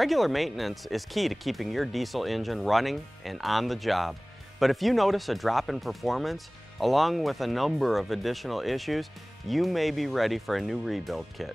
Regular maintenance is key to keeping your diesel engine running and on the job. But if you notice a drop in performance, along with a number of additional issues, you may be ready for a new rebuild kit.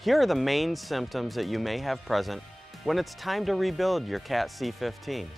Here are the main symptoms that you may have present when it's time to rebuild your CAT C15.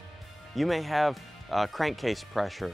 You may have uh, crankcase pressure,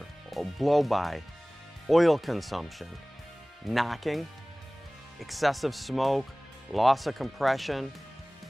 blow-by, oil consumption, knocking, excessive smoke, loss of compression,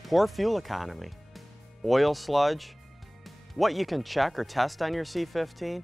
poor fuel economy, oil sludge, what you can check or test on your C15,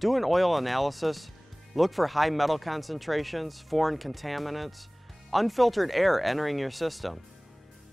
do an oil analysis, look for high metal concentrations, foreign contaminants, unfiltered air entering your system.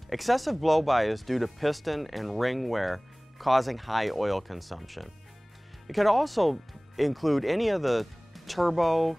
Excessive blow-by is due to piston and ring wear causing high oil consumption. It could also include any of the turbo,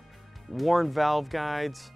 worn valve guides,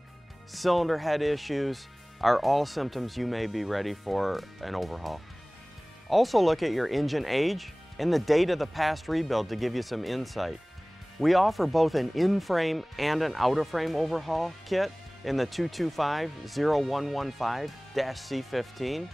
cylinder head issues, are all symptoms you may be ready for an overhaul. Also look at your engine age and the date of the past rebuild to give you some insight. We offer both an in-frame and an out-of-frame overhaul kit in the 225-0115-C15,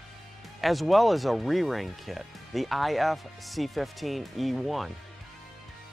as well as a re-ring kit, the IF C15E1.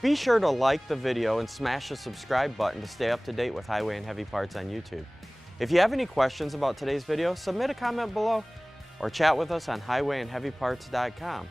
Be sure to like the video and smash the subscribe button to stay up to date with Highway and Heavy Parts on YouTube. If you have any questions about today's video, submit a comment below or chat with us on highwayandheavyparts.com.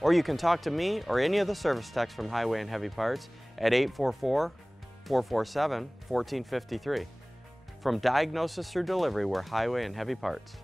Or you can talk to me or any of the service techs from Highway and Heavy Parts at 844-447-1453. From diagnosis through delivery, we're Highway and Heavy Parts.